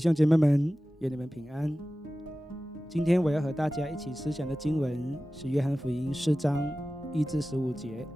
兄姐妹们，愿你们平安。今天我要和大家一起思想的经文是《约翰福音》四章一至十五节，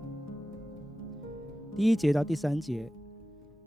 第一节到第三节。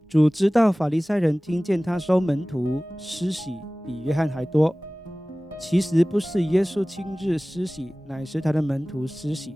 主知道法利赛人听见他收门徒施洗比约翰还多，其实不是耶稣亲自施洗，乃是他的门徒施洗。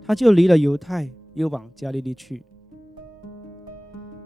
他就离了犹太，又往加利利去。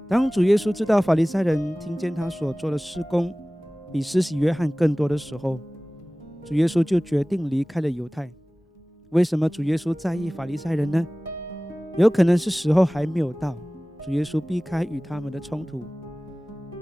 当主耶稣知道法利赛人听见他所做的施工比施洗约翰更多的时候，主耶稣就决定离开了犹太。为什么主耶稣在意法利赛人呢？有可能是时候还没有到。主耶稣避开与他们的冲突，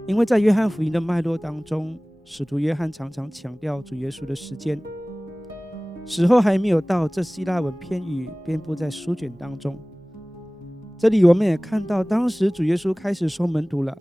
因为在约翰福音的脉络当中，使徒约翰常常强调主耶稣的时间时候还没有到。这希腊文片语遍布在书卷当中。这里我们也看到，当时主耶稣开始收门徒了，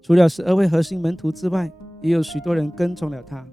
除了十二位核心门徒之外，也有许多人跟从了他。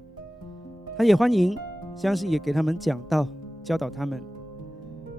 他也欢迎，相信也给他们讲道，教导他们。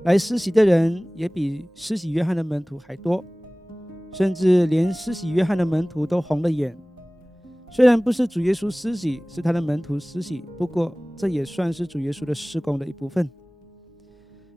来施洗的人也比施洗约翰的门徒还多。甚至连施洗约翰的门徒都红了眼。虽然不是主耶稣施洗，是他的门徒施洗，不过这也算是主耶稣的施工的一部分。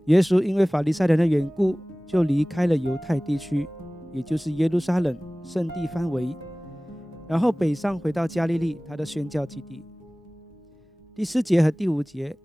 耶稣因为法利赛人的缘故，就离开了犹太地区，也就是耶路撒冷圣地范围，然后北上回到加利利，他的宣教基地。第四节和第五节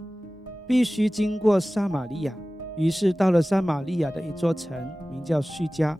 必须经过撒玛利亚，于是到了撒玛利亚的一座城，名叫叙加。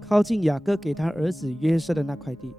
靠近雅各给他儿子约瑟的那块地。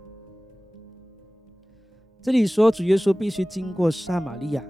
这里说主耶稣必须经过撒玛利亚。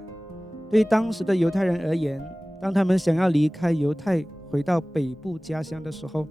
对当时的犹太人而言，当他们想要离开犹太回到北部家乡的时候，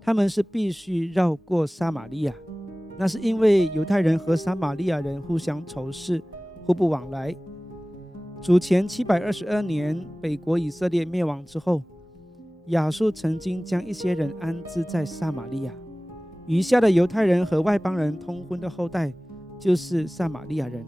他们是必须绕过撒玛利亚。那是因为犹太人和撒玛利亚人互相仇视，互不往来。主前七百二十二年，北国以色列灭亡之后。亚述曾经将一些人安置在撒玛利亚，余下的犹太人和外邦人通婚的后代就是撒玛利亚人。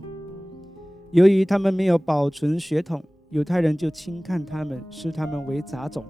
由于他们没有保存血统，犹太人就轻看他们，视他们为杂种。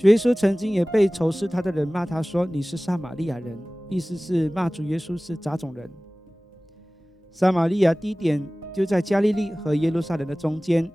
主耶稣曾经也被仇视他的人骂他说：“你是撒玛利亚人”，意思是骂主耶稣是杂种人。撒玛利亚地点就在加利利和耶路撒冷的中间。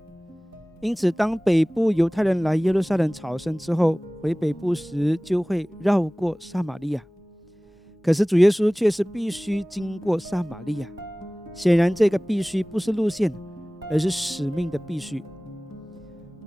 因此，当北部犹太人来耶路撒冷朝圣之后，回北部时就会绕过撒玛利亚。可是主耶稣却是必须经过撒玛利亚。显然，这个必须不是路线，而是使命的必须。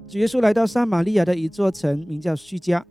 主耶稣来到撒玛利亚的一座城，名叫叙加。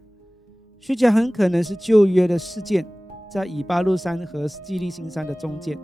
叙加很可能是旧约的事件，在以巴路山和基利新山的中间。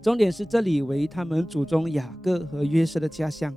重点是，这里为他们祖宗雅各和约瑟的家乡。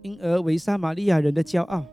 因而为撒玛利亚人的骄傲，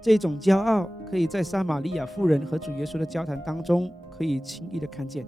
这种骄傲可以在撒玛利亚妇人和主耶稣的交谈当中可以轻易的看见。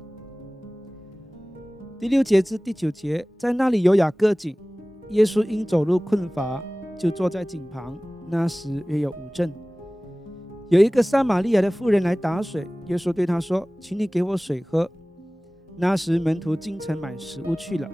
第六节至第九节，在那里有雅各井，耶稣因走路困乏，就坐在井旁。那时约有五阵，有一个撒玛利亚的妇人来打水，耶稣对他说：“请你给我水喝。”那时门徒进城买食物去了。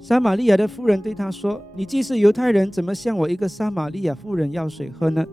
撒玛利亚的妇人对他说：“你既是犹太人，怎么向我一个撒玛利亚妇人要水喝呢？”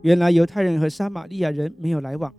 原来犹太人和撒玛利亚人没有来往。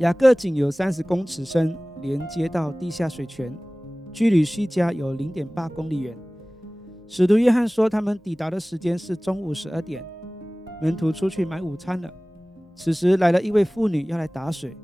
雅各井有三十公尺深，连接到地下水泉，距离叙加有零点八公里远。使徒约翰说，他们抵达的时间是中午十二点，门徒出去买午餐了。此时来了一位妇女要来打水，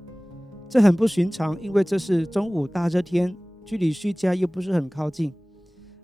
这很不寻常，因为这是中午大热天。距离叙家又不是很靠近，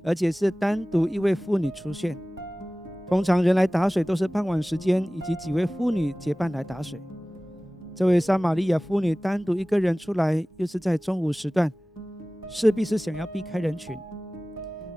而且是单独一位妇女出现。通常人来打水都是傍晚时间，以及几位妇女结伴来打水。这位撒玛利亚妇女单独一个人出来，又是在中午时段，势必是想要避开人群。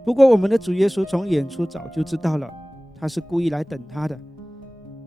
不过，我们的主耶稣从远处早就知道了，他是故意来等他的。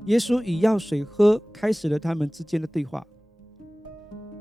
耶稣以要水喝开始了他们之间的对话。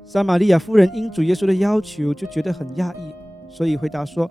撒玛利亚夫人因主耶稣的要求就觉得很讶异，所以回答说：“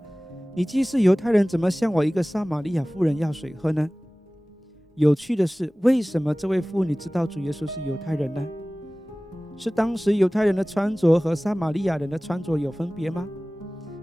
你既是犹太人，怎么向我一个撒玛利亚夫人要水喝呢？”有趣的是，为什么这位妇女知道主耶稣是犹太人呢？是当时犹太人的穿着和撒玛利亚人的穿着有分别吗？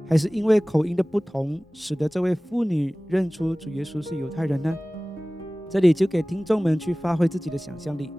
还是因为口音的不同，使得这位妇女认出主耶稣是犹太人呢？这里就给听众们去发挥自己的想象力。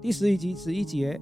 第十一集十一节。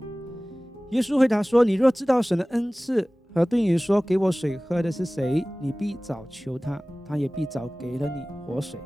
耶稣回答说：“你若知道神的恩赐和对你说：“给我水喝的是谁？”你必早求他，他也必早给了你活水。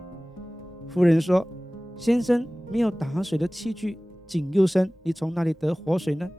夫人说：“先生，没有打水的器具，井又深，你从哪里得活水呢？”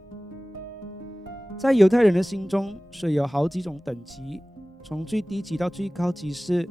在犹太人的心中，水有好几种等级，从最低级到最高级是：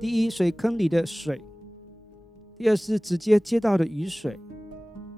第一，水坑里的水；第二是直接接到的雨水；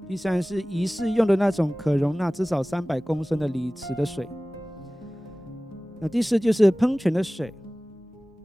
第三是仪式用的那种可容纳至少三百公升的礼池的水。那第四就是喷泉的水，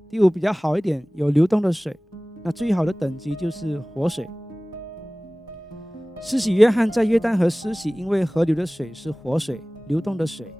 第五比较好一点，有流动的水。那最好的等级就是活水。施洗约翰在约旦河施洗，因为河流的水是活水，流动的水，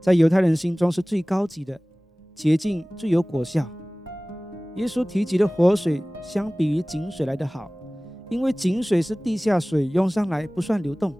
在犹太人心中是最高级的，洁净最有果效。耶稣提及的活水，相比于井水来的好，因为井水是地下水，用上来不算流动。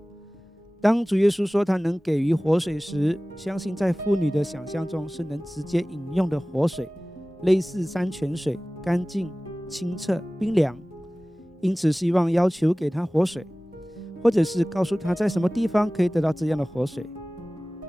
当主耶稣说他能给予活水时，相信在妇女的想象中是能直接饮用的活水，类似山泉水，干净、清澈、冰凉。因此，希望要求给他活水，或者是告诉他在什么地方可以得到这样的活水。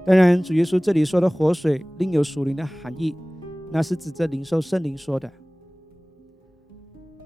当然，主耶稣这里说的活水另有属灵的含义，那是指着灵受圣灵说的。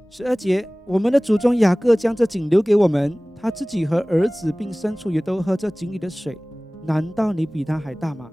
十二节，我们的祖宗雅各将这井留给我们。他自己和儿子并牲畜也都喝这井里的水，难道你比他还大吗？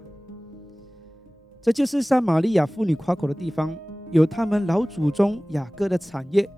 这就是撒玛利亚妇女夸口的地方，有他们老祖宗雅各的产业，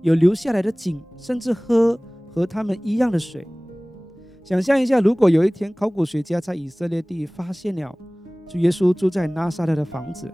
有留下来的井，甚至喝和他们一样的水。想象一下，如果有一天考古学家在以色列地发现了主耶稣住在拿撒勒的房子，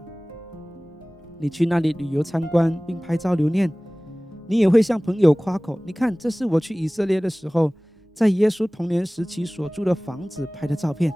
你去那里旅游参观并拍照留念。你也会向朋友夸口，你看，这是我去以色列的时候，在耶稣童年时期所住的房子拍的照片。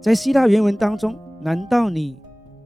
在希腊原文当中，难道你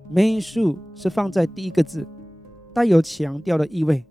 “may” 数是放在第一个字，带有强调的意味？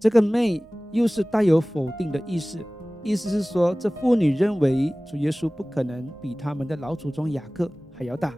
这个 “may” 又是带有否定的意思，意思是说，这妇女认为主耶稣不可能比他们的老祖宗雅各还要大。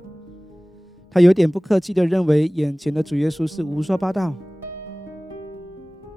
她有点不客气的认为，眼前的主耶稣是胡说八道。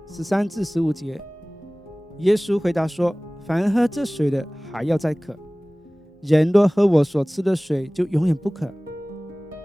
十三至十五节，耶稣回答说：“凡喝这水的，还要再渴；人若喝我所吃的水，就永远不渴。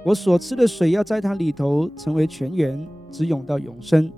我所吃的水要在它里头成为泉源，直涌到永生。”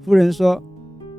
夫人说：“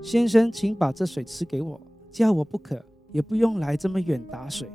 先生，请把这水赐给我，叫我不渴，也不用来这么远打水。”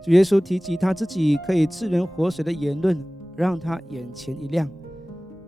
主耶稣提及他自己可以赐人活水的言论，让他眼前一亮，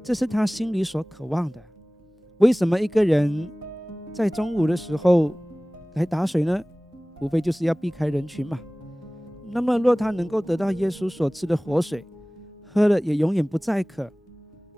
这是他心里所渴望的。为什么一个人在中午的时候来打水呢？无非就是要避开人群嘛。那么，若他能够得到耶稣所赐的活水，喝了也永远不再渴，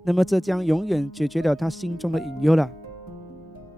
那么这将永远解决了他心中的隐忧了。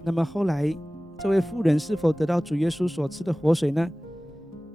那么后来，这位妇人是否得到主耶稣所赐的活水呢？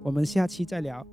我们下期再聊。